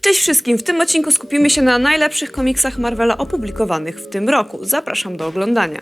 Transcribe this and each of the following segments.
Cześć wszystkim! W tym odcinku skupimy się na najlepszych komiksach Marvela opublikowanych w tym roku. Zapraszam do oglądania.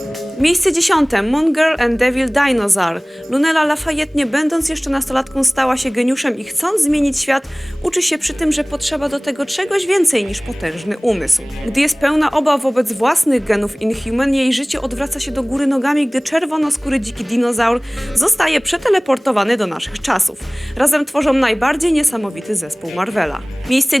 Miejsce dziesiąte. Moon Girl and Devil Dinosaur. Lunella Lafayette, nie będąc jeszcze nastolatką, stała się geniuszem i chcąc zmienić świat, uczy się przy tym, że potrzeba do tego czegoś więcej niż potężny umysł. Gdy jest pełna obaw wobec własnych genów Inhuman, jej życie odwraca się do góry nogami, gdy czerwonoskóry dziki dinozaur zostaje przeteleportowany do naszych czasów. Razem tworzą najbardziej niesamowity zespół Marvela. Miejsce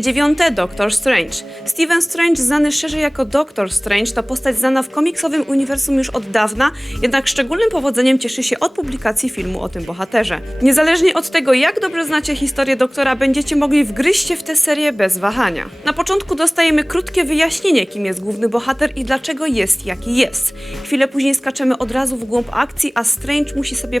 dziewiąte. Doctor Strange. Steven Strange, znany szerzej jako Doctor Strange, to postać znana w komiksowym uniwersum już od dawna, jednak szczególnym powodzeniem cieszy się od publikacji filmu o tym bohaterze. Niezależnie od tego, jak dobrze znacie historię doktora, będziecie mogli wgryźć się w tę serię bez wahania. Na początku dostajemy krótkie wyjaśnienie, kim jest główny bohater i dlaczego jest jaki jest. Chwilę później skaczemy od razu w głąb akcji, a Strange musi sobie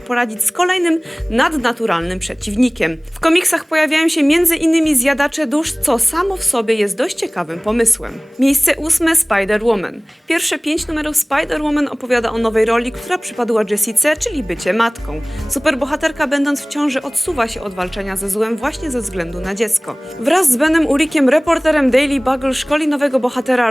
poradzić z kolejnym nadnaturalnym przeciwnikiem. W komiksach pojawiają się m.in. zjadacze dusz, co samo w sobie jest dość ciekawym pomysłem. Miejsce ósme Spider-Woman. Pierwsze pięć numerów Spider-Woman opowiada o nowej roli, która przypadła Jessice, czyli bycie matką. Superbohaterka będąc w ciąży odsuwa się od walczenia ze złem właśnie ze względu na dziecko. Wraz z Benem Urikiem, reporterem Daily Bugle, szkoli nowego bohatera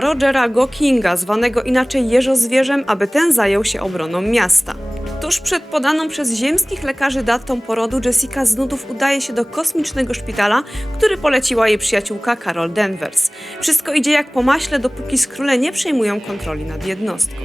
Rogera Go Kinga, zwanego inaczej jeżozwierzem, aby ten zajął się obroną miasta. Tuż przed podaną przez ziemskich lekarzy datą porodu Jessica z nudów udaje się do kosmicznego szpitala, który poleciła jej przyjaciółka Carol Danvers. Wszystko idzie jak po maśle, dopóki skróle nie przejmują kontroli nad jednostką.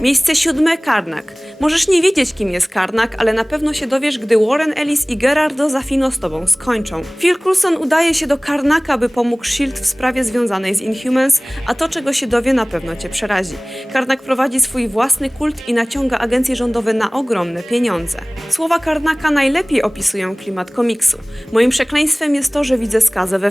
Miejsce siódme Karnak. Możesz nie wiedzieć, kim jest Karnak, ale na pewno się dowiesz, gdy Warren Ellis i Gerardo Zafino z tobą skończą. Phil Coulson udaje się do Karnaka, by pomógł SHIELD w sprawie związanej z Inhumans, a to, czego się dowie, na pewno cię przerazi. Karnak prowadzi swój własny kult i naciąga agencje rządowe na ogromne pieniądze. Słowa Karnaka najlepiej opisują klimat komiksu. Moim przekleństwem jest to, że widzę skazę we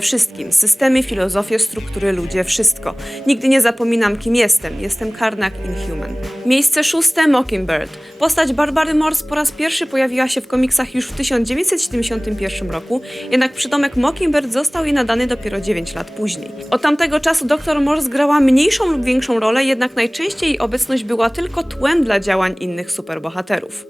wszystkim. Systemy, filozofię, struktury, ludzie, wszystko. Nigdy nie zapominam, kim jestem. Jestem Karnak Inhuman. Miejsce szóste Mockingbird. Postać Barbary Morse po raz pierwszy pojawiła się w komiksach już w 1971 roku, jednak przydomek Mockingbird został jej nadany dopiero 9 lat później. Od tamtego czasu dr Morse grała mniejszą lub większą rolę, jednak najczęściej jej obecność była tylko tłem dla działań innych superbohaterów.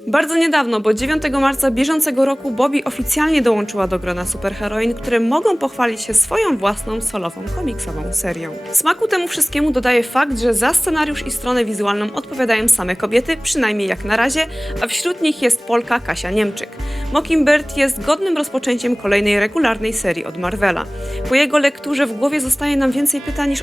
Bardzo niedawno, bo 9 marca bieżącego roku Bobby oficjalnie dołączyła do grona superheroin, które mogą pochwalić się swoją własną solową komiksową serią. Smaku temu wszystkiemu dodaje fakt, że za scenariusz i stronę wizualną odpowiadają same kobiety, przynajmniej jak na razie, a wśród nich jest Polka Kasia Niemczyk. Mockingbird jest godnym rozpoczęciem kolejnej regularnej serii od Marvela. Po jego lekturze w głowie zostaje nam więcej pytań niż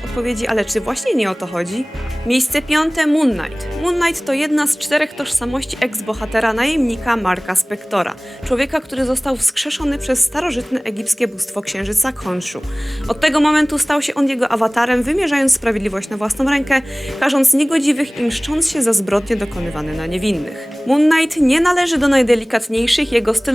odpowiedzi, ale czy właśnie nie o to chodzi? Miejsce piąte Moon Knight. Moon Knight to jedna z czterech tożsamości ex-bohatera najemnika Marka Spectora, człowieka, który został wskrzeszony przez starożytne egipskie bóstwo księżyca Khonshu. Od tego momentu stał się on jego awatarem, wymierzając sprawiedliwość na własną rękę, karząc niegodziwych i mszcząc się za zbrodnie dokonywane na niewinnych. Moon Knight nie należy do najdelikatniejszych, jego styl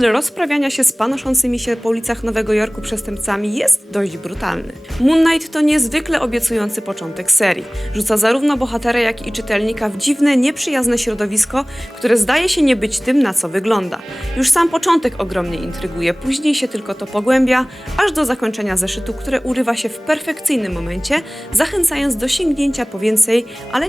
rozprawiania się z panoszącymi się po ulicach Nowego Jorku przestępcami jest dość brutalny. Moon Knight to niezwykle obiecujący początek serii. Rzuca zarówno bohatera, jak i czytelnika w dziwne, nieprzyjazne środowisko, które zdaje się nie być tym, na co wygląda. Już sam początek ogromnie intryguje, później się tylko to pogłębia, aż do zakończenia zeszytu, które urywa się w perfekcyjnym momencie, zachęcając do sięgnięcia po więcej, ale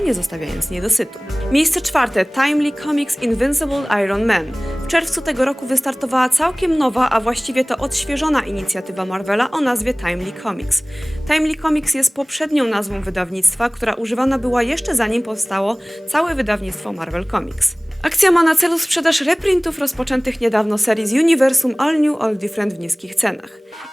nie zostawiając niedosytu. Miejsce czwarte Timely Comics Invincible Iron Man. W czerwcu tego roku wystartowała całkiem nowa, a właściwie to odświeżona inicjatywa Marvela o nazwie Timely Comics. Timely Comics jest poprzednią nazwą wydawnictwa, która używana była jeszcze zanim powstało całe wydawnictwo Marvel Comics. Akcja ma na celu sprzedaż reprintów rozpoczętych niedawno serii z Uniwersum All New, All Different w niskich cenach.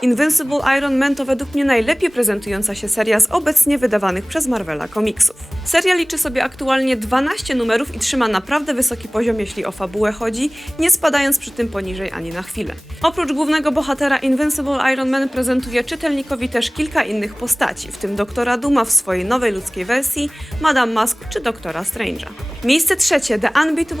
Invincible Iron Man to według mnie najlepiej prezentująca się seria z obecnie wydawanych przez Marvela komiksów. Seria liczy sobie aktualnie 12 numerów i trzyma naprawdę wysoki poziom, jeśli o fabułę chodzi, nie spadając przy tym poniżej ani na chwilę. Oprócz głównego bohatera Invincible Iron Man prezentuje czytelnikowi też kilka innych postaci, w tym Doktora Duma w swojej nowej ludzkiej wersji, Madame Mask czy Doktora Strange'a. Miejsce trzecie The Unbeatable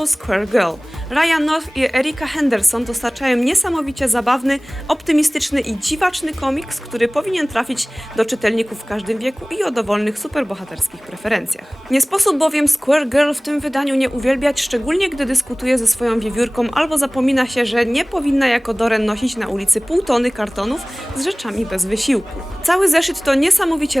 Square Girl. Ryan North i Erika Henderson dostarczają niesamowicie zabawny, optymistyczny i dziwaczny komiks, który powinien trafić do czytelników w każdym wieku i o dowolnych superbohaterskich preferencjach. Nie sposób bowiem Square Girl w tym wydaniu nie uwielbiać, szczególnie gdy dyskutuje ze swoją wiewiórką albo zapomina się, że nie powinna jako Doren nosić na ulicy pół tony kartonów z rzeczami bez wysiłku. Cały zeszyt to niesamowicie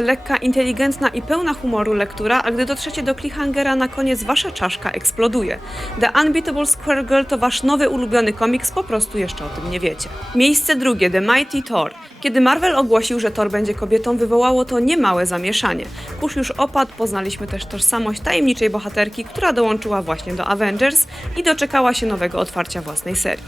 lekka, inteligentna i pełna humoru lektura, a gdy dotrzecie do cliffhangera na koniec wasza czaszka eksploduje. The Unbeatable Square Girl to wasz nowy ulubiony komiks, po prostu jeszcze o tym nie wiecie. Miejsce drugie, The Mighty Thor. Kiedy Marvel ogłosił, że Thor będzie kobietą, wywołało to niemałe zamieszanie. Kurz już opadł, poznaliśmy też tożsamość tajemniczej bohaterki, która dołączyła właśnie do Avengers i doczekała się nowego otwarcia własnej serii.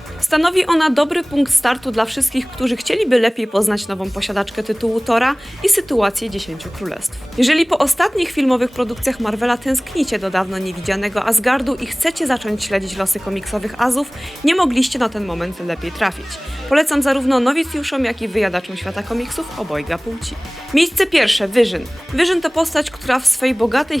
Stanowi ona dobry punkt startu dla wszystkich, którzy chcieliby lepiej poznać nową posiadaczkę tytułu Tora i sytuację Dziesięciu Królestw. Jeżeli po ostatnich filmowych produkcjach Marvela tęsknicie do dawno niewidzianego Asgardu i chcecie zacząć śledzić losy komiksowych Azów, nie mogliście na ten moment lepiej trafić. Polecam zarówno nowicjuszom, jak i wyjadaczom świata komiksów obojga płci. Miejsce pierwsze, Vision. Vision to postać, która w swojej bogatej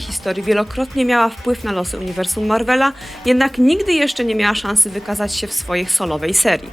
historii wielokrotnie miała wpływ na losy uniwersum Marvela, jednak nigdy jeszcze nie miała szansy wykazać się w swojej solowej serii.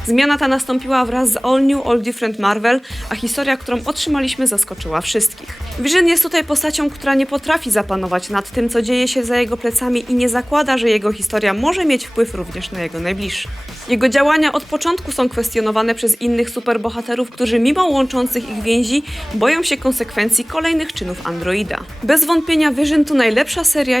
Zmiana ta nastąpiła wraz z All New, All Different Marvel, a historia, którą otrzymaliśmy, zaskoczyła wszystkich. Vision jest tutaj postacią, która nie potrafi zapanować nad tym, co dzieje się za jego plecami i nie zakłada, że jego historia może mieć wpływ również na jego najbliższych. Jego działania od początku są kwestionowane przez innych superbohaterów, którzy mimo łączących ich więzi boją się konsekwencji kolejnych czynów androida. Bez wątpienia Vision to najlepsza seria,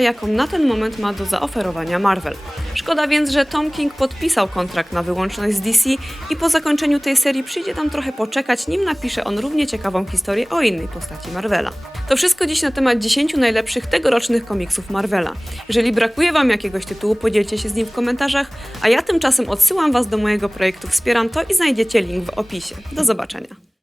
jaką na ten moment ma do zaoferowania Marvel. Szkoda więc, że Tom King podpisał kontrakt na wyłączność z DC i po zakończeniu tej serii przyjdzie tam trochę poczekać, nim napisze on równie ciekawą historię o innej postaci Marvela. To wszystko dziś na temat 10 najlepszych tegorocznych komiksów Marvela. Jeżeli brakuje Wam jakiegoś tytułu, podzielcie się z nim w komentarzach, a ja tymczasem odsyłam Was do mojego projektu Wspieram to i znajdziecie link w opisie. Do zobaczenia.